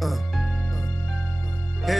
Hit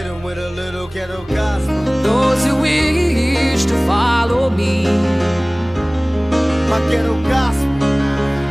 him with a little ghetto gospel. Those who wish to follow me, My ghetto gospel.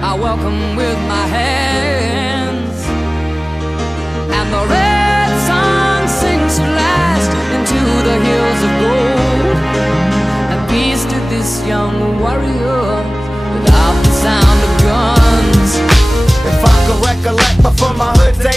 I welcome with my hands. And the red sun sings to last into the hills of gold. And peace to this young warrior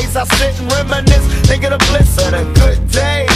days, I sit and reminisce, think of bliss of the good days.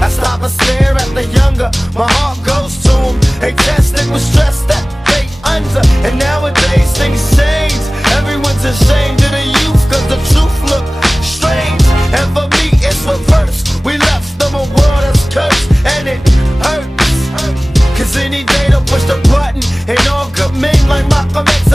I stop and stare at the younger, my heart goes to them. They tested with stress that they under, and nowadays things change. Everyone's ashamed of the youth, cause the truth look strange. And for me, it's reverse. We left them a world that's cursed, and it hurts. Cause any day they'll push the button And all good men like Malcolm X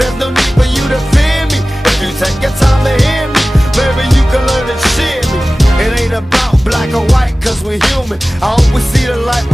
There's no need for you to fear me. If you take your time to hear me Maybe you can learn to cheer me. It ain't about black or white cause we're human. I always see the light